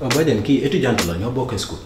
waaw Badiane kii étudiante la ñoo bokkee school.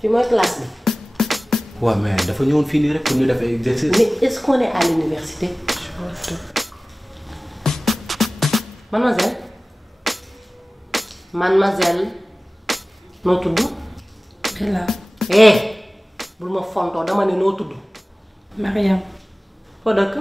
ci mooy classe bi. waaw mais dafa ñëwoon fii nii rek pour ñu def ay exercice. mais est-ce qu'on est à l'université. mademoiselle. mademoiselle. noo tudd. Bella. eh bul ma fontoo dama ne noo tudd. Mariam. foo dëkk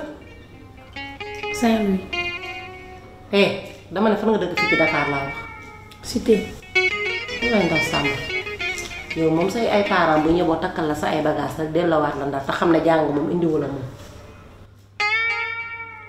Saint-Louis eh dama ne fan nga dëkk fii ci Dakar laa wax cité lay ndax sàmm yow moom say ay parents bu ñëboo takkal la sa ay bagage rek delloowaat la ndax te xam ne jàng moom indiwu la moom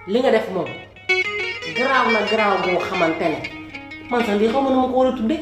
li nga def moom garaaw na garaaw boo xamante ne man sax lii xaw ma nu ma ko war a tudde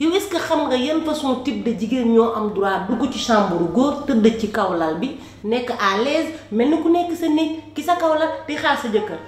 yow est-ce que xam nga yan façon type de jigéen ñoo am droit dugg ci chambre góor tëdd ci kaw lal bi nekk à l'aise mel ni ku nekk sa néeg ki sa kaw lal di xaar sa jëkkër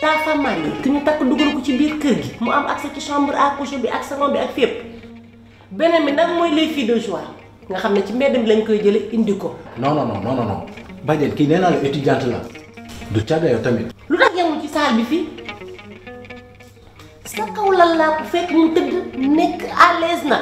ta femme mariée ki ñu takk dugal ko ci biir kër gi mu am accès ci chambre à coucher bi ak salon bi ak fépp beneen bi nag mooy les filles de joie nga xam ne ci mbedd mi lañ koy jële indi ko non non non non non non bàjjen kii nee naa la étudiante la du caga yow tamit lu tax yemul ci salle bi fii sa kaw lan laa ko fekk mu tëdd nekk à l'aise na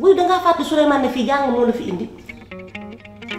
wuy dangaa fàtte Souleymane ne fii jàng moo la fi indi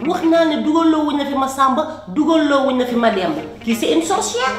wax naa ne dugaloo wuñ na fi ma Samba dugaloo wuñ na fi ma Demba kii c'est une sorcière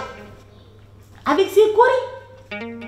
avec ses coris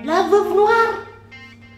la veuve noire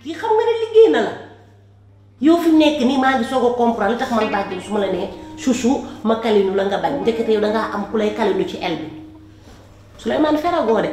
kii xam nga ne liggéey na la yow fi mu nekk nii maa ngi soog a comprendre li tax man bàjjen su ma la nee chouchou ma kalinu la nga bañ ndekete yow dangaa am ku lay kalinu ci el bi Souleymane feragoo de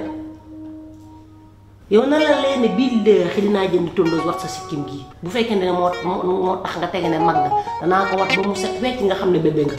yow na la leen ne bii léegi dinaa jënd tondeuse wat sa sikkim gii bu fekkee ne moo moo moo tax nga tege ne mag nga danaa ko wat ba mu set wecc nga xam ne bébé nga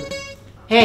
hé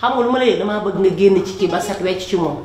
xam nga lu ma la yëg damaa bëgg nga génn ci kii ba set wecc ci moom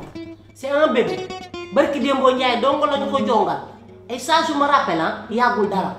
c'est un bébé barki Dembo Ndiaye dong lañu ko jongal et ça je me rappelle ah yàggul dara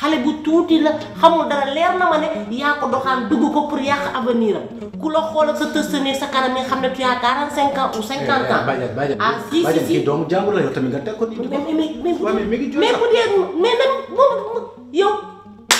xale bu tuuti la xamul dara leer na ma ne yaa ko doxaan dugg ko pour yàq avenir am ku la xool ak sa tëstënee sa kanam yi xam ne tu as 45 ans ou 50 ans. Badiane Badiane ah si si Badiane si kii doomu jàmbur la yow tamit nga teg ko nii. mais mais mais mais Ouais, mais mi ngi jur mais sax. bu dee mais nag moom yow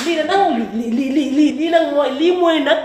lii nag nag lii lii lii lii nag mooy lii mooy nag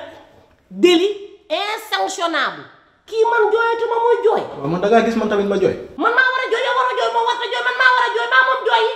délit insanctionnable kii man jooyatuma muy jooy. waaw man da ngaa gis man tamit ma jooy. man maa war a jooy yow war a jooy moom war a jooy man maa war a jooy maa moom jooy yi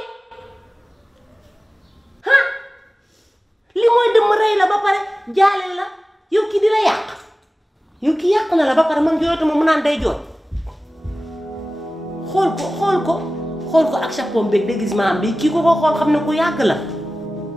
ah li mooy dëmm rey la ba pare jaale la yow kii di la yàq yow kii yàq na la ba pare man jooyatuma mu naan day jooy xool ko xool ko xool ko ak chapeau beeg déguisement bi kii ko ko xool xam ne ku yàgg la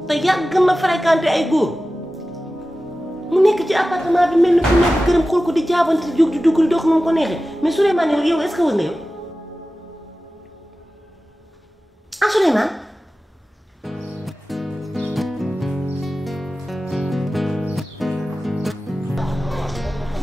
te yàgg na fréquenté ay góor. mu nekk ci appartement bi mel ni ku nekk këram xool ko di jaabante di jóg di dugg di dox moom ko neexee mais Souleymane yow yow est-ce que wër nga yow ah Souleymane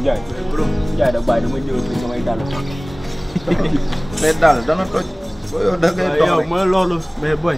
Njaay Njaay da bàyyi damay ñëw fi samay dàll mais daal dana toj. boo yow da ngay dox yow rek. mooy loolu mais boy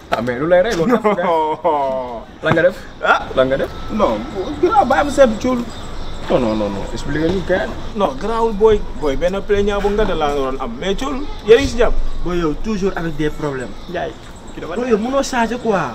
ah mais lu lay rey loolu. la nga def. ah la nga def. non grand bàyyi ma seetlu cool. non non non non expliqué ñu kenn. non garaawul booy. booy benn plaignant bu nga da laa doon am mais cool yéen a ngi si jàpp. booy yow toujours avec des problèmes. Ndiaye. booy yow mënoo changer quoi.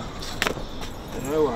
non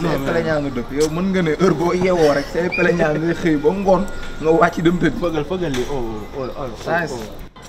mais plaignant nga dëkk yow mën nga ne heure boo yeewoo rek say plaignant ngay xëy ba ngoon nga wàcc dem tëdd. fëgal fëgal li oh oh oh.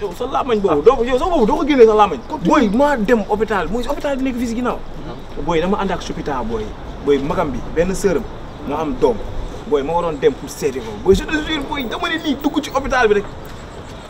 yow sa lamañ boobu doo yow sa boobu doo ko génnee sa lamañ booy maa dem hôpital mooy hôpital bi nekk fii si ginnaaw booy dama ànd ak supita booy booy magam bi benn sërëm moo am doom booy ma waroon dem pour seeti ko booy je te jure booy dama ne nii dugg ci hôpital bi rek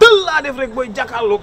tël laa def rek booy jàkkaarloo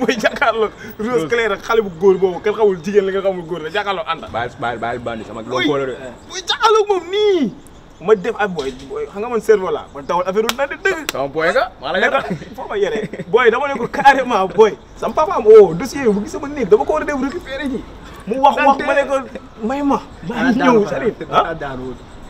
booy jàkkaarloo rose clair ak xale bu góor boobu kenn xamul jigéen la nga xamul góor la jàkkaarloo ànda bàyyi bàyyi bàyyi bandi sama booy góor la de booy jàkkaarloo moom nii ma def ak booy booy xam nga man cerveau la man tawal affaire na dëgg. sama booy nga maa la yore foo ma yore booy dama ne ko carrément booy. sama papa am oo dossier bu gis sama néeg dama ko war a dem récupérer ji. mu wax wax ma ne ko may ma. maa ngi ñëw Sarif ah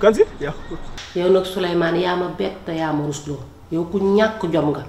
kan si yow. yow nag Souleymane yaa ma bett te yaa ma rusloo yow ku ñàkk jom nga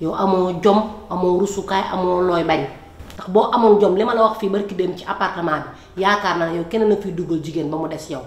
yow amoo jom amoo rusukaay amoo looy bañ ndax boo amoon jom li ma la wax fii barki dem ci appartement bi yaakaar naa ne yow kenn na fiy dugal jigéen ba mu des yow.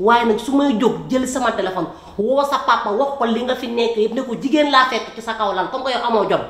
waaye nag su may jóg jël sama téléphone woo sa papa wax ko li nga fi nekk yëpp ne ko jigéen laa fekk ci sa kaw lan comme que yow amoo jom.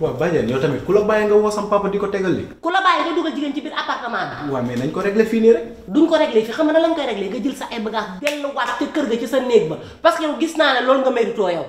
waaw bàjjen yow tamit ku la bàyyi nga woo sama papa di ko tegal li ku la bàyyi nga dugal jigéen ci biir appartement bi. waaw mais nañ ko régler fii nii rek. duñ ko réglé fi xam nga nan lañ koy réglé nga jël sa ay bagages delluwaat ca kër ga ci sa néeg ba parce que yow gis naa ne loolu nga méritoo yow.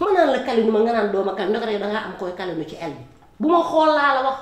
ma naan la kalinu ma nga naan dooma kalinu naka rek da ngaa am koy kalinu ci el bi. bu ma xool laa la wax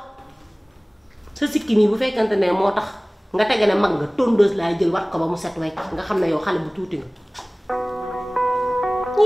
sa sikki nii bu fekkante ne moo tax nga tege ne mag nga tondeuse laay jël wat ko ba mu set way tax nga xam ne yow xale bu tuuti nga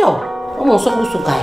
yow amoo soxlu sukaay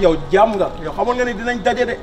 yow jàmm nga yow xamoon nga ni dinañ daje de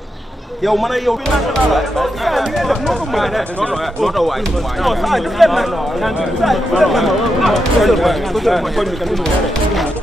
yow man ak yow.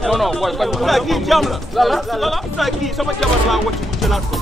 non non booy koñ saa kii jaam la. lala lala saa kii sama jabar laa wàcc mu jëlaat ko.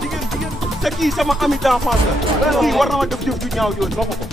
jigéen jigéen jigéen sa kii sama ami d'enfance la. kii war na ma def jëf ju ñaaw yooyu.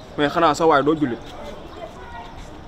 mais xanaa sa waay doo jullit.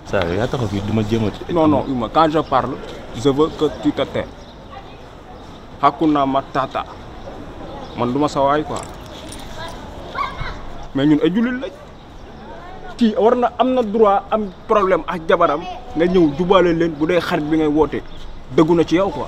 saa yow yaa taxaw fii du ma jéem a. non non Uma quand je parle je veux que tu te tais. Hakuna Matata man du ma sa waay quoi mais ñun ay jullit lañ kii war na am na droit am problème ak jabaram nga ñëw jubale leen bu dee xarit bi ngay woote dëggu na ci yow quoi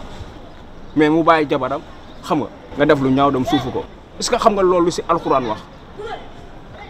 mais mu bàyyi jabaram xam nga nga def lu ñaaw dem suufu ko. est-ce que xam nga loolu si alxuraan wax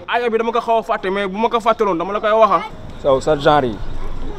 aaya bi dama ko xaw a fàtte mais bu ma ko fàttaloon dama la koy waxa saw sa genre yi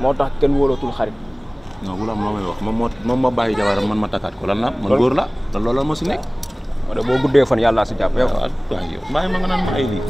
moo tax kenn wóolatul xarit non wula moo may wax moom moo moom ma bàyyi jabaram man ma takkaat ko lan la man góor la te loolu moo si nekk moo tax boo guddee fan yàlla si jàpp yow waaw waaw yow bàyyi ma nga naan ma ay lii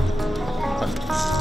Thank you.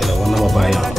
alors war na ma bàyyi ah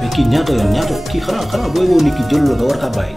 mais kii ñaata yoon ñaata kii xanaa xanaa booy woo nit ki jël la nga war kaa bàyyi.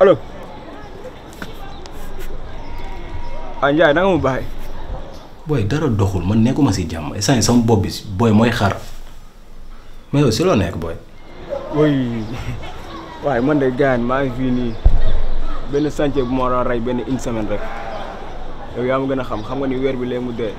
allo ah Ndiaye nanga mu bàyyi. booy dara doxul man nekkuma si jàmm instant yii sama bopp bi booy mooy xar mais yow si loo nekk booy. oui waaye man de gars maa ngi fii nii benn chantier bu ma war a rey benn une semaine rek yow yaa ma gën a xam xam nga ni weer bi lee mu dee.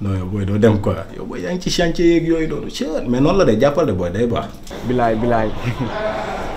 non yow booy doo dem quoi yow booy yaa ngi ci chantier yeeg yooyu doonu ci mais noonu la de jàppal de booy day baax. bilaay bilaay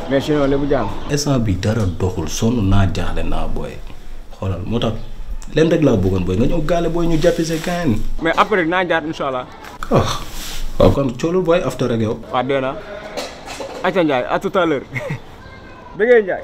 mais sinon lépp jàmm. instant bi dara doxul sonn naa jaaxle naa booy xoolal moo tax leen rek laa bëggoon booy nga ñëw gaale booy ñu jàppi sa gaañ. mais après naa jaar incha allah. ah waaw kon coolul booy after rek yow. waaw dee naa. Aca Ndiaye à tout à l'heure. Dégg nga Ndiaye.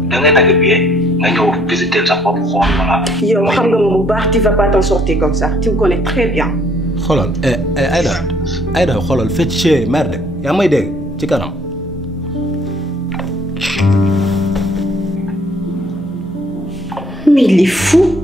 da ngay dagg billet nga ñëw visiter sa bopp xool voilà. yow xam nga ma bu baax tu vas pas t'en sortir comme ça tu me connais très bien. xoolal eh eh Aïda Aïda xoolal fecce merde yaa may dégg ci kanam. mais il est fou.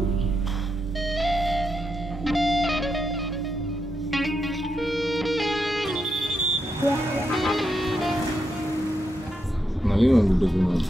non lii moom du dëgg moom.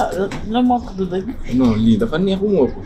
ah lan moo ko du dëgg. non lii dafa neex bu moo ko.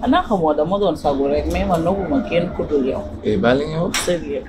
xanaa xamoo dama doon sagu rek mais man nagu ma kenn ku dul yow. eh baal li nga wax. sérieux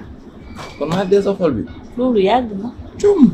kon maa dee sa xol bi. loolu yàgg na. cum.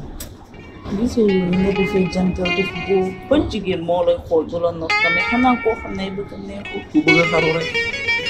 gisee yow nga defee jantal def boobu ban jigéen moo lay xool du la nos tamit xanaa koo xam ne ay bëgg neexul ku bëgg a xaru rek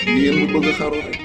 jigéen bu bëgg a xaru rek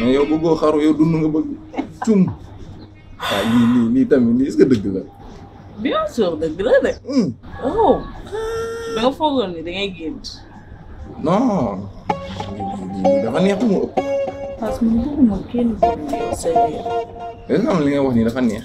mais yow bëggoo xaru yow dund nga bëgg cum waaw lii lii lii tamit lii est-ce que dëgg la bien sûr dëgg la de Hmm. oh da nga foogoon ni da ngay génn non lii lii dafa neex bu mu ëpp parce que man bëgguma kenn bëgg yow sa yaram est-ce que xam nga li nga wax nii dafa neex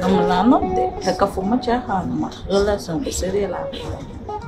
dama laa nopp de te kafuma caaxaanuma relation bu sérieux laa ko wax.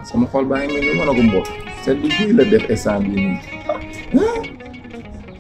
sama xol baa ngi mel ni mën a ko mboq sedd bi la def instant bii nii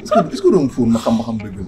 est-ce que est-ce que doon fuur ma xam ma xam dëgg la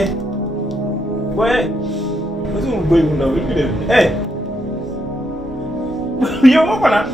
eh booy eh ba suñu bëy bu ndaw bi ñu def eh yow moo ko naan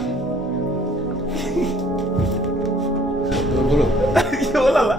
Boulo. yow lan la.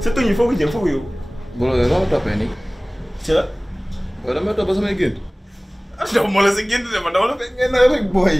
sa tuñ yi foo ko jëm foo ko yóbbu. Boulo yow loo ma toppee nii. ci la. yow damay topp samay gént. ah dafa moo la sa gént de ma dama la fekk ngeen na rek booy.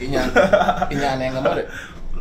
i ñaan i ñaanee nga ma de.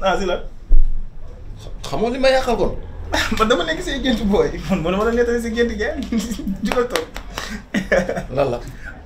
ah si la. xamoo li ma yàqal kon. man dama nekk say gént booy. man man ma la nettali sa gént gars yi. jugal toog. lan la.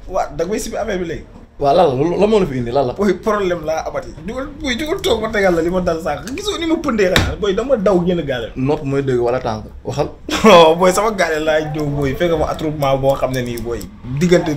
waaw da nga may sibi affaire bi léegi. waaw lan la lan moo la fi indi lan la. booy problème laa amati. jugal booy jugal toog ma tegal la li ma dal sànq gisoo ni ma pëndee xanaa booy dama daw génn gaale. nopp mooy dëgg wala tànk waxal. non booy sama gaale laa jóg booy fekk ma attroupement boo xam ne nii booy diggante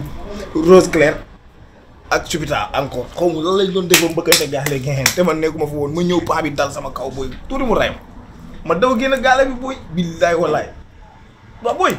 rose claire ak Jupiter encore xaw ma lan lañ doon def ba mu bëggante gaale ngeen te man nekkuma fa woon ma ñëw paa bi dal sama kaw booy tuuti mu rey ma ma daw génn gaale bi booy billaay wallaay. waaw booy.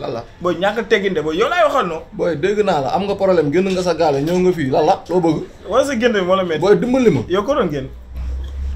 lan la booy ñàkk a teggin de booy yow laay waxal noonu. booy dégg naa la am nga problème génn nga sa gaale ñëw nga fii lan la loo bëgg. wala sa génn bi moo la métti. booy dimbali ma. yow ko doon génn.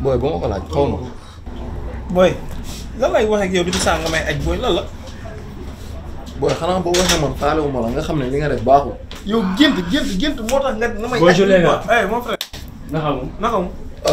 booy ba ma ko laaj xaw ma. booy lan lay wax ak yow di ci saa nga may aj booy lan la. booy xanaa boo waxee man faale wu ma la nga xam ne li nga def baaxul. yow gént gént gént moo tax nga nga may. Bonjour, les gars. ay mon frère. naka moom naka moom.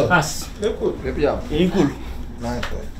xaas. lépp cool lépp jàmm. yaa ngi cool.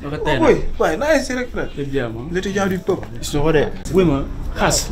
naka tey nag waaye naa yegg si rek frère. lépp jàmm moom. l'étudiant du peuple. gis nga ko de. wuy ma xaas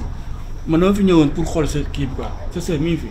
man dama fi ñëwoon pour xool sa kii bi quoi sa sœur mi ngi fi.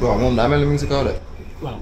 waaw moom daa mel ni mu ngi si kaw de. waaw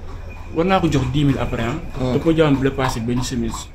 war naa ko jox dix mille après ah. da ko joxoon bu la passé benn chemise.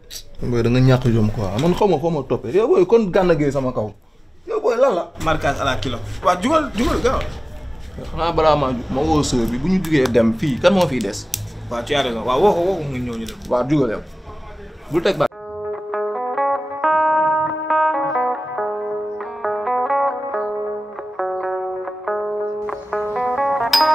booy da nga ñàkk jom quoi man xaw ma foo ma toppee yow booy kon gànna gee sama kaw yow booy lan la. marquage à la kilo. waaw jugal jugal gaaw. xanaa balaa maa ju ma woo sër bi bu ñu jugee dem fii kan moo fiy des. waaw tu as raison waaw woo ko woo ko mu ñëw ñu dem. waaw jugal yow bul teg ba.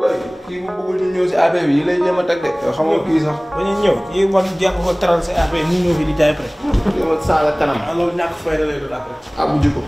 waaye kii bu bëggul ñu ñëw si AP bi yi lay jéem a teg de yow xam nga kii sax. ba ñu ñëw yi man jàng ko taral si AP ñu ñëw fi di jaay pré. jéem a saala kanam. ah loolu ñàkk fayda lay doon après. ah bu jikko.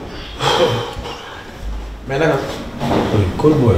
mais naka. oui cool boy.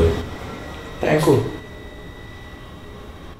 yaa ngi cool.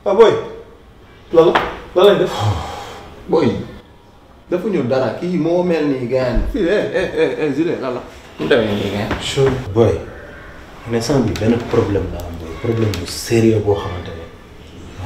waaw booy. loolu lan lañ def. booy. dafa ñu dara kii moo mel nii gaañ. fii eh eh eh eh Zile lan la. mu demee nii gaañ. sure boy mais sama bi benn problème la am boy problème bu sérieux boo xamante ne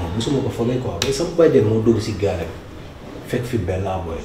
non mosuma ko foogee quoi boy sama bàjjen moo dugg si gaale bi fekk fi Bella boy.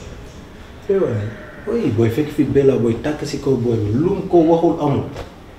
oui boy fekk fi Bella boy tàkk si kaw boy bi lu mu ko waxul amul.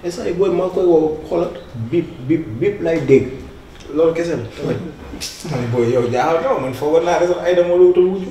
instant yi booy maa ngi koy woo xoolal bip bip bip lay dégg loolu kese la. man booy yow jaaxal nga man foogoon naa ne sax ay dama la wutal wujj.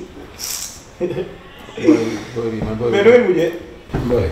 booy booy bi man booy mais nu ngeen mujjee. booy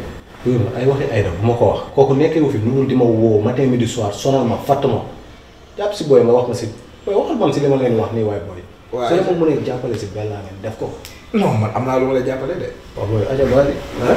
yow ay waxi ay dama bu ma ko wax kooku nekkee wu fi lu dul di ma woo matin midi soir sonal ma fàtt ma jàpp si booy ma wax ma si booy waxal man si li ma leen wax nii waaye booy. waaye soo ma mënee jàppale si benn laa leen def ko. non man am naa lu ma la jàppale de. waaw booy aja baax na.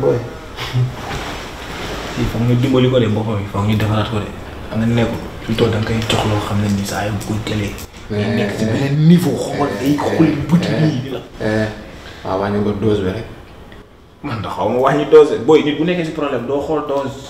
booy. fii foog ñu dimbali ko de boppam bi foog ñu defaraat ko de xam nga nekkul plutôt da nga koy jox loo xam ne nii saa yu ko jëlee. day nekk ci beneen niveau xool day xool bët yi di la. waaw wàññi ko dose bi rek. man da xaw ma wàññi dose booy nit bu nekkee si problème doo xool dose.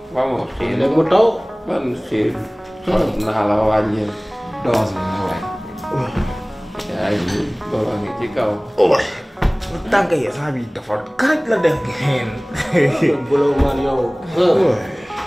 waaw moom xiir léegi mu taw. man xiir. xool naa la wàññi doos bi nga wàññi. yaa ngi booba ngi ci kaw. waay. tànk yi saa bi dafa kaaj la def. bu la man yow.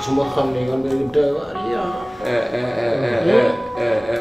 su ma xam ne yoon nañu doy waar yow.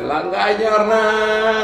lan ngaa ñor naa.